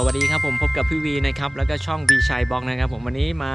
สวัสดีครับผมพบกับพี่วีนะครับแล้วก็ช่องบีชัยบล็อกนะครับผมวันนี้มา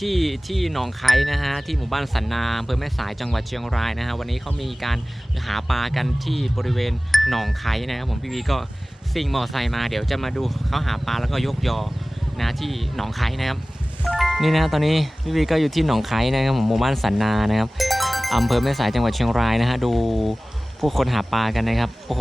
ที่ที่หนองไคนะฮะที่หมู่บ้านสันนาอำเภอแม่สายจังหวัดเชียงรายนะฮะวันนี้เขามีการหาปลากันที่บริเวณหนองไคนะครับผมพี่วีก็ซิ่งมอไซค์มาเดี๋ยวจะมาดูเขาหาปลาแล้วก็ยกยอนะที่หนองไคนะครับนี่นะตอนนี้พี่วีก็อยู่ที่หนองไคนะครับผมหมู่บ้านสันนานะครับอำเภอแม่สายจังหวัดเชียงรายนะฮะดูผู้คนหาปลากันนะครับโอ้โห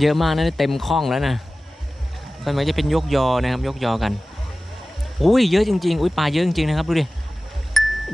เยอะมากนะเต็มคลองแล้วนะ ส่วนใหญ่จะเป็นยกยอนะครับยกยอกันอุ้ยเยอะจริงๆอุ้ยปลาเยอะจริงๆนะครับดูดิ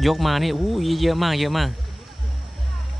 ยกมานี่อุ้ยเยอะมากเยอะมาก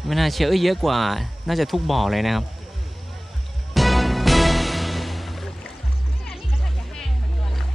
ไม่น่าเชื่อเอ้ยเยอะกว่า น่าจะทุกบ่อเลยนะครับ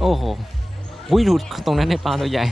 โอ้โหอุ้ยดูตรงนั้นได้ปลาตัวใหญ่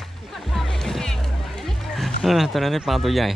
ตรงนั้นได้ปลาตัวใหญ่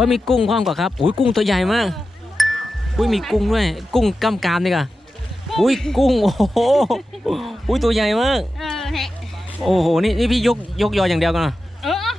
เอาลงกลางโอ้ยมีกุ้งคว้างกว่าครับอุ้ยกุ้งตัวใหญ่มากอุ้ยมีกุ้งด้วย กุ้งกล้ามกรามนี่ก่ะอุ้ยกุ้งโอ้โหอุ้ยตัวใหญ่มาก เออแฮะโอ้โหนี่นี่พี่ยกยกยออย่างเดียวกันเหรอเออเอา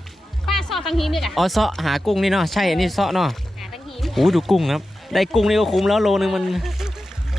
ป้าซอตังหินด้วยกันอ๋อเซาะหากุ้งนี่เนาะใช่นี่เซาะเนาะหาตังหินอุ้ยดูกุ้งครับ ได้กุ้งนี่ก็คุ้มแล้วโลนึงมัน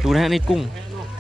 ดูนะฮะนี่กุ้ง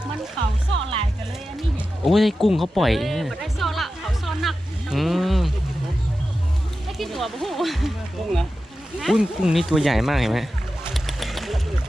มันเขาซอหลายกันเลยอันนี้เห็นโอ้ยได้กุ้งเขาปล่อยเออบ่ได้ซอละเขาซอหนักอืมได้กินตัวบ่ฮู้อุ้ ยกุ้งนี่ตัวใหญ่มากเห็นไหม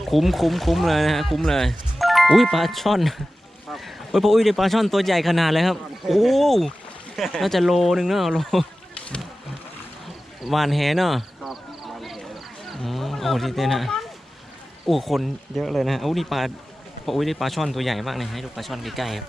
คุ้มคุ้มคุ้มเลยนะฮะคุ้มเลย อุ้ยปลาช่อนโอ้ยพออุ้ยได้ปลาช่อนตัวใหญ่ขนาดเลยครับ โอ้น่าจะโลนึงเนาะโลหวานแหเนาะอืมโอ้ดีเต้นฮะโอ้คนเยอะเลยนะโอ้นี่ปลาพออุ้ยได้ปลาช่อนตัวใหญ่มากเลยให้ดูปลาช่อนใกล้ๆครับ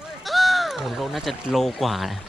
โอ้โลน่าจะโลกว่านะ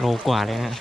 โลกว่าเลยนะ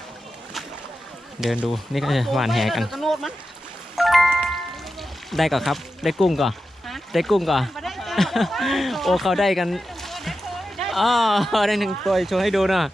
เดินดูนี่ก็จะหวานแหกันกระโนดมัน ได้ก่อนครับ ได้กุ้งก่อนฮะได้กุ้งก่อนบ่ได้โอ้เขาได้กันอ๋อได้หนึ่งตัวโชว์ให้ดูหน่อย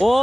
โอ้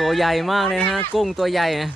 ตัวใหญ่มากเลยนะฮะ กุ้งตัวใหญ่นะ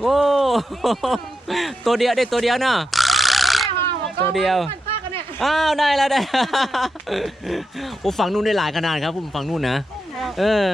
โอ้ตัวเดียวได้ตัวเดียวเนาะตัวเดียว อ้าวได้แล้วได้โอ้ฝั่งนู้นได้หลายขนาดครับผมฝั่งนู้นนะ เออ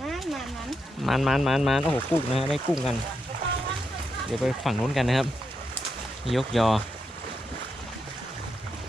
นั่นนั่นนั่นมันมันมันมันโอ้โหกุ้งนะฮะได้กุ้งกัน เดี๋ยวไปฝั่งนู้นกันนะครับ ยกยอ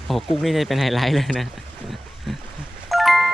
โอ้โหกุ้งนี่ได้เป็นไฮไลท์เลยนะ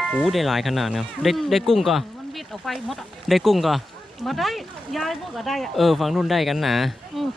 โอ้ได้หลายขนาดเนาะได้ได้กุ้งก่อนมันบิดออกไปหมดอะได้กุ้งก่อนมาได้ยายพวกก็ได้อะเออฝั่งนู้นได้กันหนาอือ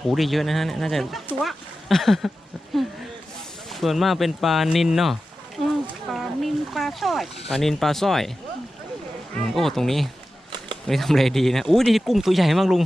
โอ้ได้เยอะนะฮะเนี่ยน่าจะตัว ส่วนมากเป็นปลานินเนาะอือปลานินปลาช่อยปลานินปลาสร้อยอืมโอ้ตรงนี้ตรงนี้ทำอะไรดีนะอุ้ยนี่กุ้งตัวใหญ่มากลุง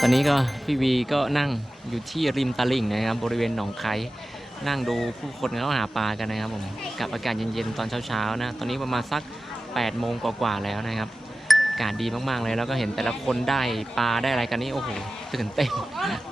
ตอนนี้ก็พี่วีก็นั่งอยู่ที่ริมตลิ่งนะครับบริเวณหนองไคนั่งดูผู้คนเขาหาปลากันนะครับผมกับอากาศเย็นๆตอนเช้าๆนะ ตอนนี้ประมาณสัก8โมงกว่าๆแล้วนะครับอากาศดีมากๆเลย แล้วก็เห็นแต่ละคนได้ปลาได้อะไรกันนี่โอ้โหตื่นเต้น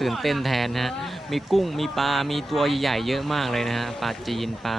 ตื่นเต้นแทนนะฮะมีกุ้งมีปลา มีตัวใหญ่ๆเยอะมากเลยนะฮะปลาจีนปลา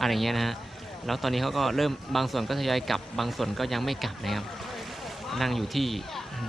อะไรอย่างเงี้ยนะฮะแล้วตอนนี้เขาก็เริ่มบางส่วนก็ทยอยกลับบางส่วนก็ยังไม่กลับนะครับนั่งอยู่ที่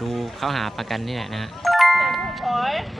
ดูเขาหาปลากันนี่แหละนะฮะ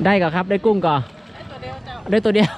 ได้ก่อนครับได้กุ้งก่อนตัวเดียวเจ้าได้ตัวเดียว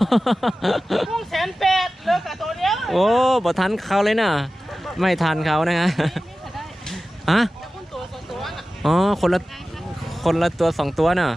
กุ้งแสนแปดเลิกกับตัวเดียว โอ้บ่ทันเขาเลยนะไม่ทันเขานะฮะอะ อ๋อ คนละคนละตัวสองตัวน่ะ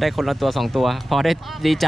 ได้คนละตัวสองตัว พอได้ดีใจ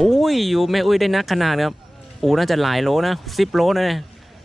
อุ้ย อยู่แม่อุ้ยได้นักขนาดครับอูน่าจะหลายโลนะสิบโลนะเนี่ย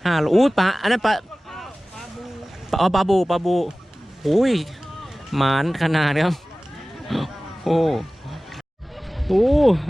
ห้าโลอุ้ยปลาอันนั้นปลาปลาปลาบูปลาบูอุ้ยหมานขนาดครับ โอ้โอ้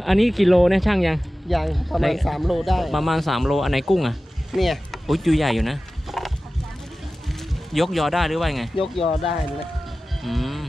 อันนี้กิโลเนี่ยช่างยัง ยังประมาณในสามโลได้ประมาณสามโลอันไหนกุ้งอะ เนี่ยอุ้ยตัวใหญ่อยู่นะ ยกยอได้หรือว่าไง ยกยอได้เลยอืม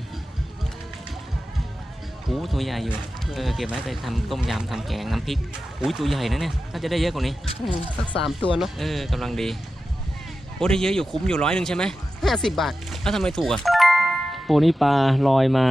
โอ้ตัวใหญ่อยู่ เออเก็บไว้ไปทำต้มยำทำแกงน้ำพริกอุ้ยตัวใหญ่นะเนี่ยน่าจะได้เยอะกว่านี้อืมสักสามตัวเนาะเออกำลังดีโอ้ได้เยอะอยู่คุ้มอยู่ร้อยหนึ่งใช่ไหมห้าสิบบาทแล้วทำไมถูกอะปูนี่ปลาลอยมา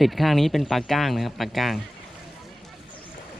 ติดข้างนี้เป็นปลาก้างนะครับปลาก้าง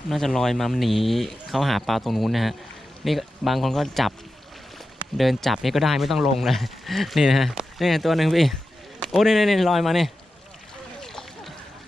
น่าจะลอยมามันหนีเขาหาปลาตรงนู้นนะฮะนี่ก็บางคนก็จับเดินจับนี่ก็ได้ไม่ต้องลงเลยนี่นะฮะนี่ตัวหนึ่งพี่โอ้นี่นี่ลอยมาเนี่ย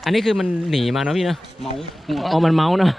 อันนี้คือมันหนีมาเนาะพี่เนาะเมาอ๋อมันเมาส์เนาะ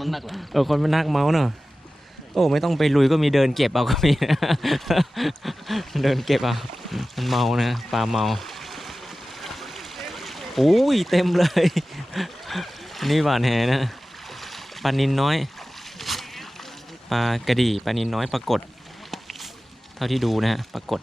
มันหนักเหรอเออคนมันนักเมาส์เนาะโอ้ไม่ต้องไปลุยก็มีเดินเก็บเอาก็มีนะเดินเก็บเอามันเมานะปลาเมาโอ้ยเต็มเลย นี่หวานแหนะ ปลานินน้อยปลากระดี่ปลานินน้อยปรากฏ เท่าที่ดูนะฮะปรากฏ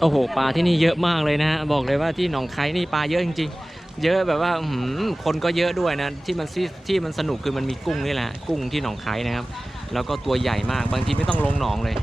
โอ้โหปลาที่นี่เยอะมากเลยนะฮะบอกเลยว่าที่หนองคายนี่ปลาเยอะจริง ๆ เยอะแบบว่าอื้อหือคนก็เยอะด้วยนะที่มันที่ที่มันสนุกคือมันมีกุ้งนี่แหละกุ้งที่หนองคายนะครับ แล้วก็ตัวใหญ่มากบางทีไม่ต้องลงหนองเลย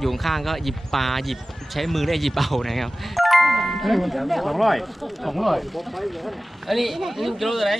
อยู่ข้างๆก็หยิบปลาหยิบใช้มือได้หยิบเอานะครับสองร้อยสองร้อยอันนี้นี่กิโลเท่าไหร่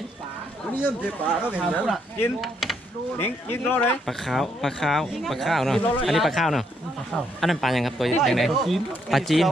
กินนิ้งกินโลเลยปลาขาวปลาขาวปลาข้าวเนาะอันนี้ปลาข้าวเนาะอันนั้นปลาอย่างครับตัวอย่างไหนปลาจีน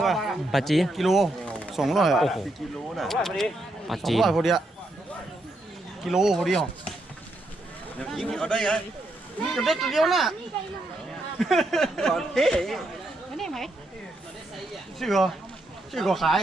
ปลาจีนกิโลสองร้อยโอ้โหปลาสองจีนร้อยพอดีอะกิโลพอดีหรอยิงเอาได้ไงยิงเอาได้ตัวเดียวน่ะเฮ้ไม่ได้ไหมชื่อเหรอชื่อก็ขาย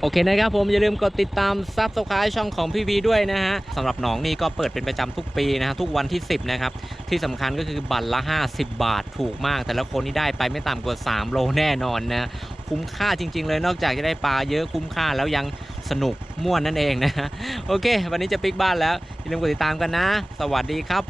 โอเคนะครับผมอย่าลืมกดติดตามซับสไคร b e ช่องของพี่วีด้วยนะฮะสำหรับหนองนี่ก็เปิดเป็นประจำทุกปีนะฮะทุกวันที่ 10 นะครับ ที่สำคัญก็คือบัตรละ 50 บาทถูกมาก แต่ละคนนี่ได้ไปไม่ต่ำกว่า 3 โลแน่นอนนะคุ้มค่าจริง ๆ เลยนอกจากจะได้ปลาเยอะคุ้มค่าแล้วยังสนุกม่วนนั่นเองนะฮะโอเค วันนี้จะปิกบ้านแล้วอย่าลืมกดติดตามกันนะ สวัสดีครับ